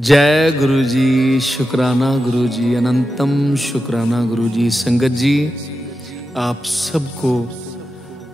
जय गुरु जी शुकराना गुरु जी अनंतम शुकराना गुरु जी संगत जी, आप सबको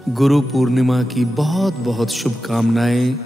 गुरु पूर्णिमा की बहुत बहुत शुभकामनाएँ।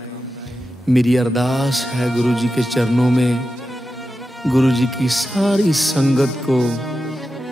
मेरी अरदास है गुरु जी के चरणों में। गुरु जी की सारी संगत को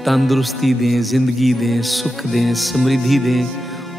तंदुरुस्ती दें, ज़िंदगी दें, सुख दें, समृद्धि दें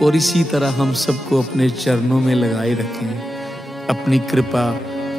और इसी तरह हम सबको अपने चरणों में लगाए रखें। अपनी कृपा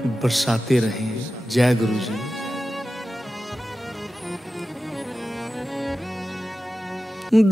बरसाते रहें। जय गुरु जी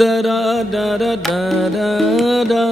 दरा दरा दरा दरा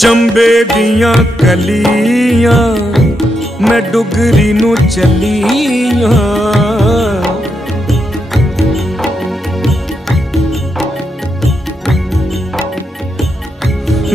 चंबे दिया कलिया मैं डुगरी नु चलिया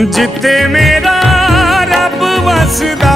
ਜਿੱਤੇ ਮੇਰਾ ਰੱਬ ਵਸਦਾ।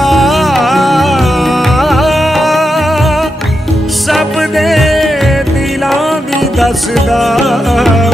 ਸਭ ਦੇ ਦਿਲਾਂ ਦੀ ਦੱਸਦਾ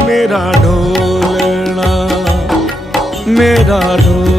ਮੇਰਾ ਢੋਲਣਾ ਮੇਰਾ ਢੋਲਣਾ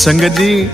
ਸੰਗਤ ਜੀ,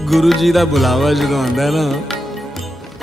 ਗੁਰੂ ਜੀ ਦਾ ਬੁਲਾਵਾ ਜਦੋਂ ਆਉਂਦਾ ਨਾ,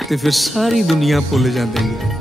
ਤੇ ਫਿਰ ਸਾਰੀ ਦੁਨੀਆ ਭੁੱਲ ਜਾਂਦੀ ਹੈ।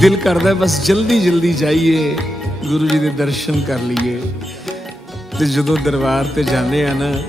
ਦਿਲ ਕਰਦਾ ਬਸ ਜਲਦੀ ਜਲਦੀ ਜਾਈਏ, ਗੁਰੂ ਜੀ ਦੇ ਦਰਸ਼ਨ ਕਰ ਲਈਏ। ਤੇ ਜਦੋਂ ਦਰਬਾਰ ਤੇ ਜਾਂਦੇ ਆ ਨਾ,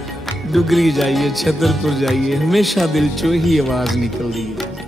ਡੁਗਰੀ ਜਾਈਏ, ਛਤਰਪੁਰ ਜਾਈਏ, ਹਮੇਸ਼ਾ ਦਿਲ ਚੋਂ ਹੀ ਆਵਾਜ਼ ਨਿਕਲਦੀ ਹੈ।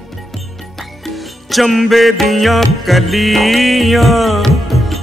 ਚੰਬੇ ਦੀਆਂ ਕਲੀਆਂ,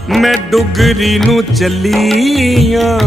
ਮੈਂ ਡੁਗਰੀ ਨੂੰ ਚੱਲੀਆਂ।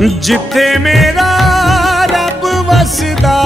ਜਿੱਥੇ ਮੇਰਾ ਰੱਬ ਵਸਦਾ।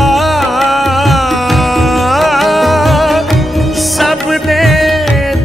ਸਭ ਦੇ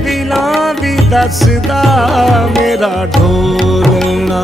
ਦਿਲਾਂ ਦੀ ਦੱਸਦਾ ਮੇਰਾ ਢੋਲਣਾ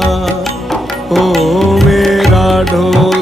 ਓ ਮੇਰਾ ਢੋਲਣਾ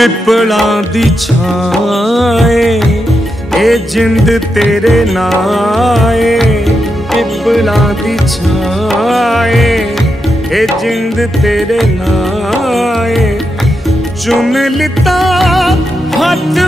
ਪਿੱਪਲਾਂ ਦੀ ਛਾਏ ਇਹ ਜਿੰਦ ਤੇਰੇ ਨਾਏ, ਪਿੱਪਲਾਂ ਦੀ ਛਾਏ ਇਹ ਜਿੰਦ ਤੇਰੇ ਨਾਏ। ਚੁੰਮ ਲਿੱਤਾ ਹੱਥ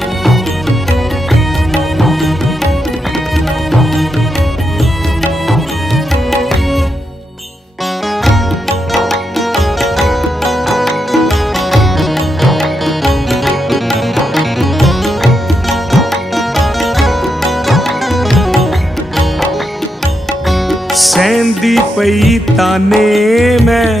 ਸਹਿੰਦੀ ਪਈ ਤਾਨੇ ਮੈਂ,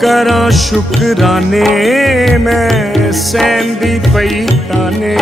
ਕਰਾਂ ਸ਼ੁਕਰਾਨੇ ਮੈਂ, ਸਹਿੰਦੀ ਪਈ ਤਾਨੇ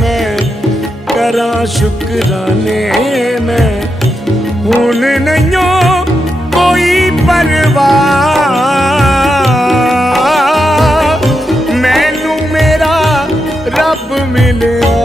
ਮੈਂ, ਕਰਾਂ ਸ਼ੁਕਰਾਨੇ ਮੈਂ। ਹੁਣ ਨਹੀਂਓ ਕੋਈ ਪਰਵਾਹ, ਮੈਨੂੰ ਮੇਰਾ ਰੱਬ ਮਿਲਿਆ।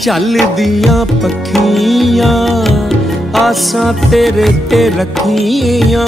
ਚੱਲਦੀਆਂ ਪੱਖੀਆਂ, ਆਸਾਂ ਤੇਰੇ ਤੇ ਰੱਖੀਆਂ।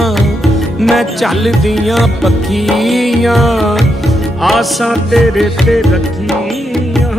ਮੈਂ ਚੱਲਦੀਆਂ ਪੱਖੀਆਂ, ਆਸਾਂ ਤੇਰੇ ਤੇ ਰੱਖੀਆਂ।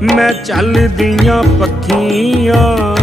ਮੈਂ ਚੱਲਦੀਆਂ ਪੱਖੀਆਂ,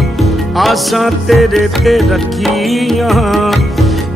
ਆਸਾਂ ਤੇਰੇ ਤੇ ਰੱਖੀਆਂ।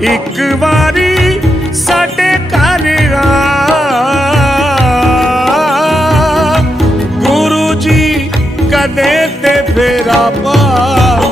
ਇੱਕ ਵਾਰੀ ਸਾਡੇ ਘਰ ਆ। ਕਦੇ ਤੇ ਫੇਰਾ ਪਾ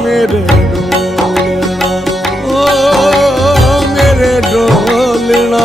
ਮੇਰੇ ਡੋਲਣਾ ਓ ਮੇਰੇ ਡੋਲਣਾ।